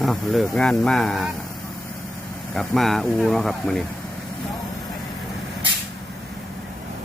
อ้าวเลิกงานมากลับมาอูเนาะครับมื้อนี้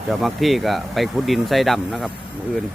เจ้ามักที่ก็ไปขุดดินใส่ดำนะครับมืออื่น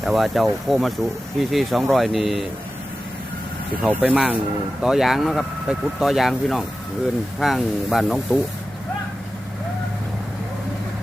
แต่ว่าเจ้าโคมาสุที่ที่สองร้อยนี่สิเขาไปมั่งต่อยางนะครับ ไปขุดต่อยางพี่น้องมืออื่นข้างบ้านน้องตุ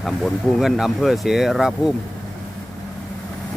ตำบลผู้เงินอำเภอเสรภูมิ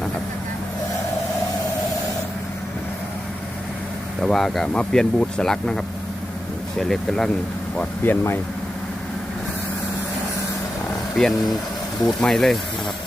นะครับ แต่ว่าก็มาเปลี่ยนบูทสลักนะครับ เสียเล็กกำลังปอดเปลี่ยนใหม่เปลี่ยนบูทใหม่เลยนะครับ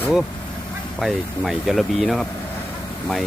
โอ้ไปใหม่จระบีนะครับ ใหม่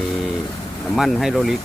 น้ำมันไฮโดรลิก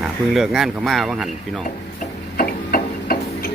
อ่าเพิ่งเลิกงานเขามาว่างหันพี่น้อง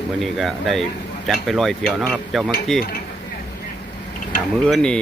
วันนี้ก็ได้จัดไปลอยเที่ยวนะครับ เจ้ามักกี้อ่ามืออื่นนี่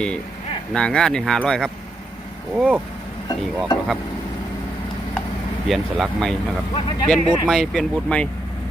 หนางานนี่หาร้อยครับ โอ้นี่ออกแล้วครับ เปลี่ยนสลักใหม่นะครับ เปลี่ยนบูทใหม่เปลี่ยนบูทใหม่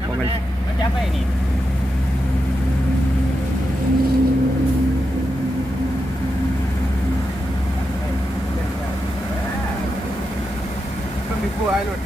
เพราะมัน มันจับไปนี่ มันมีผู้ไอ้รถ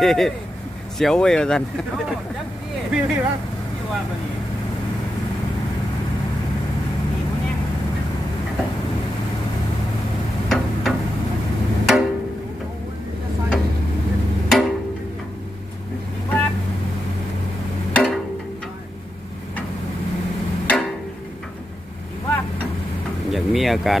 อยากมีอาการ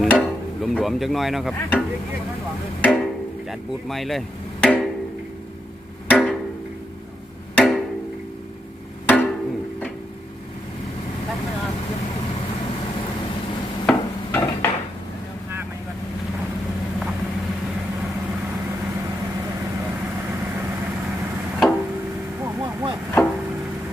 หลวมๆจักน้อยเนาะครับ จัดบูดใหม่เลย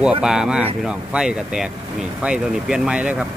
ขั้วปลามาพี่น้องไฟก็แตกนี่ไฟตัวนี้เปลี่ยนใหม่เลยครับ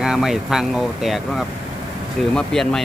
งาไม่ทางเอาแตกนะครับซื้อมาเปลี่ยนใหม่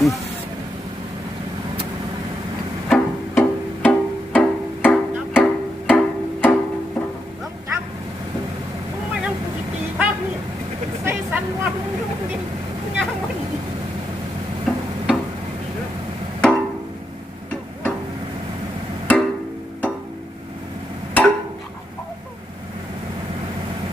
อื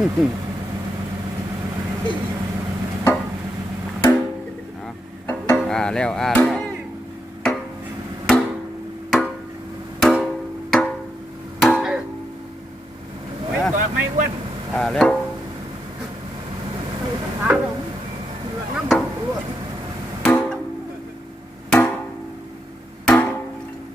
เอาอ่าแล้วอ่าแล้วไม่ตัวไม่อ้วนอ่าแล้ว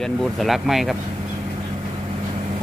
เรียนบูนสลักไหมครับ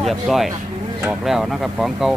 เรียบร้อย ออกแล้วนะครับของเก่า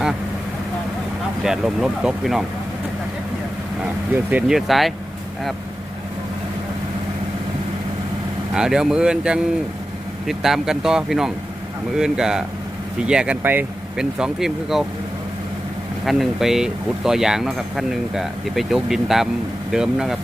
อะแดดลมลมตกพี่น้องอยืดเส้นยืดสายนะครับเดี๋ยวมืออื่นจังติดตามกันต่อพี่น้อง มืออื่นกับสีแยกกันไปเป็นสองทีมคือเขาขั้นหนึ่งไปขุดต่อยางนะครับขั้นหนึ่งกับที่ไปโจกดินตามเดิมนะครับ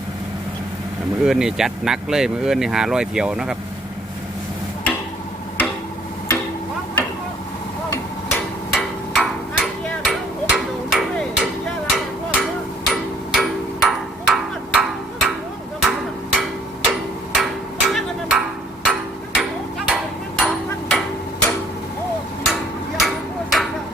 มืออื่นนี่จัดนักเลยมืออื่นนี่หาร้อยเที่ยวนะครับ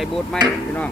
ส่บูทไหมพี่น้อง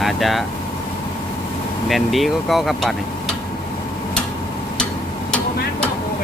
อาจจะแน่นดีก็เก้าครับปัดนี่ โอ้แม่นบ่โอ้ไป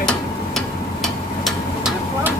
ความ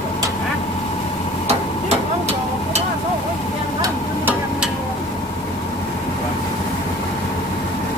นะที่เขาบอกว่าเขาเขาเรียนท่านมันเรียนไม่รู้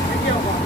ไม่เกี่ยวกับ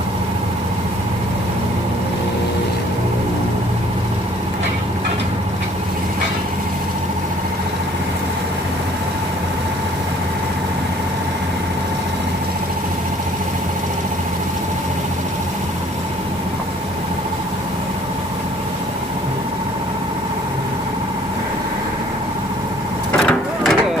เออ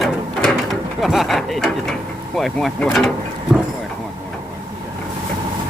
ห่ว ยห่วยห่วยห่วยห่วยห่วยห่วย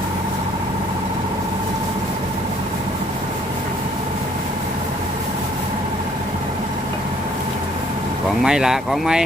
ของไม้ละของไม้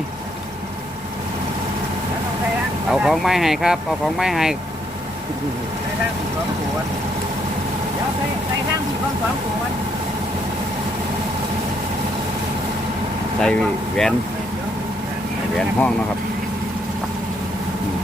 เอาของไม้ให้ครับ เอาของไม้ให้เดี๋ยวใส่ใส่ข้างที่ข้างสองตัวนใส่แหวนแหวนห้องนะครับอืม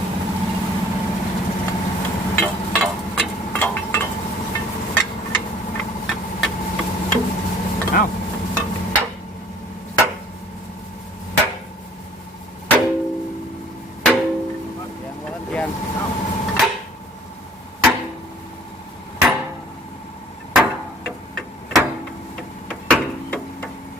เอ้า เตียงว่าเตียง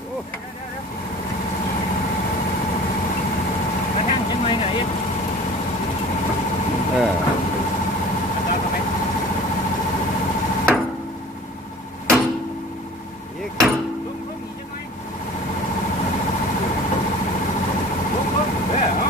โอ้ มาทางยังไงน่ะอีก เออ เอาเข้าไป อีก ลุกลุกอีกจังไงลุกลุกเออเอา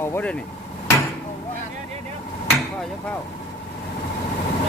เข้าบ่ได้นี่เดี๋ยวเดี๋ยวเดี๋ยวเข้าจะเข้า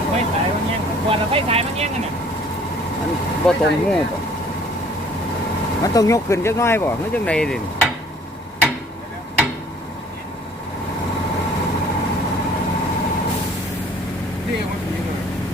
ไฟสายมันแย่งกันกว่าเราไฟสายมันแย่งกันน่ะมันบ่ตรงหูบ่มันต้องยกขึ้นจักหน่อยบ่หรือจังไดดิ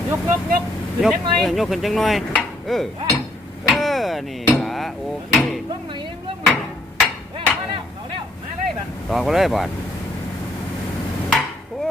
ยกยกยกขึ้นยกยังไงเออยกขึ้นจักหน่อย เออ เออ นี่ล่ะโอเคลงหน่อยลงหน่ ตอกไปเลยบาดโอ้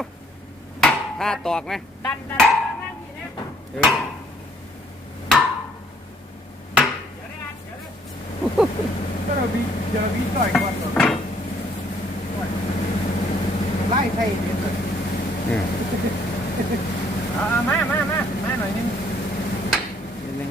ถ้าตอกไหมดันดันดันนั่งนี่นะเออเดี๋ยวได้อัดเดี๋ยวได้ก็เราบีเจอบีต่อยก่อนไล่ไทยเดี๋ยวเออเอาเอามามามามาหน่อยนึง นิดนึง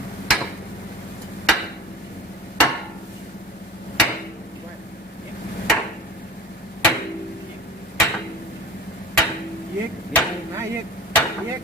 ยิกนายยิก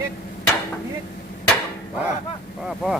ยิกยิกยิกพ่อพ่อพ่อ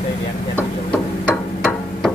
ใส่เหรียญแค่เดียวเลย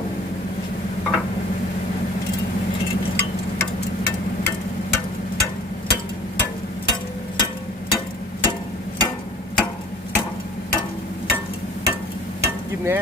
ยิ้มแน่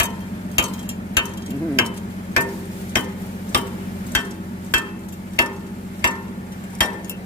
อืม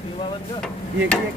คือว่ามันก็ ยิกยิก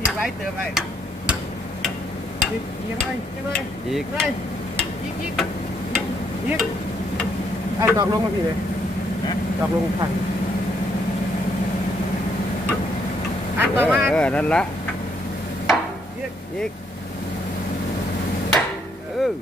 ยิกไล่เติมไปยิกยิกไงยิกไงอีกไงยิกยิกยิกไอ้ดอกลงมาพี่เลยดอกลงขันอันเอต่ออมาเออนั่นละยิกอีกเออ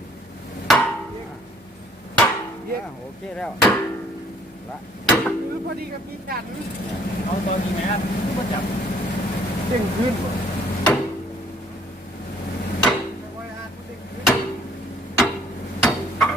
ยิกอะโอเคแล้วละคือพอดีกับยิกกันเอาตอนนี้แม่คือมาจับเด้งขึ้นบ่แต่ว่าอาจ เด้งขึ้นโอ้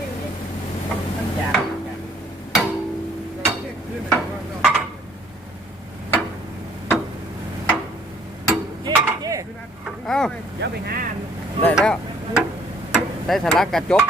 ยมันอยากอยากเด้งขึ้นเลยว่าเนาะเจ๊เจ๊เอ้าเดี๋ยวไปหาอันได้แล้ว ได้สลักกระจก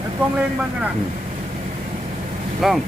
แล้วก็กองเลงมันกันนะอืมลอง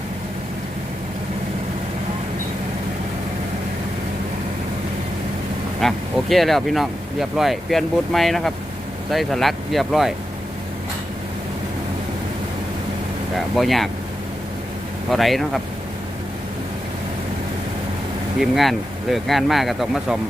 อะ โอเคแล้วพี่น้องเรียบร้อย เปลี่ยนบูทใหม่นะครับใส่สลักเรียบร้อยก็บ่ยากเท่าไรนะครับทีมงานเลิกงานมากก็ต้องมาซ่อม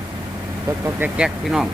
ก็ก็แก๊กๆพี่น้อง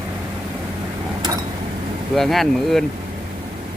เพื่องานมืออื่น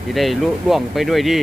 ที่ได้ลุล่วงไปด้วยดี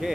เค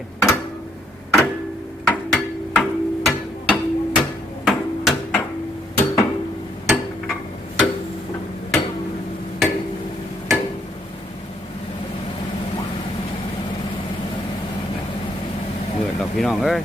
เหมือนดอกพี่น้องเอ้ย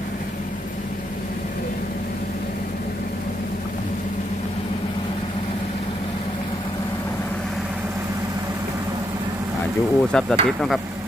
อยู่อูซับสถิตนะครับ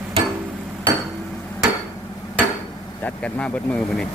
จัดกันมาเบิดมือมือนี่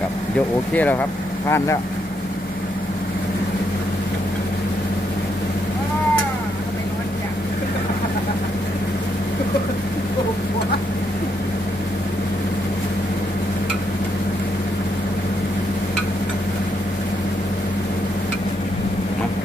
กับโยโอเคแล้วครับผ่านแล้ว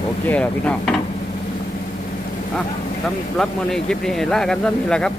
โอเคแล้วพี่น้องอะสำรับมือนี้คลิปนี้ลากันสั้นนี่แหละครับ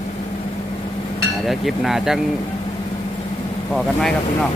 เดี๋ยวคลิปหน้าจัง พอกันไหมครับพี่น้อง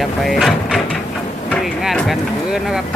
จะไปคุยงานกันคืนนะครับ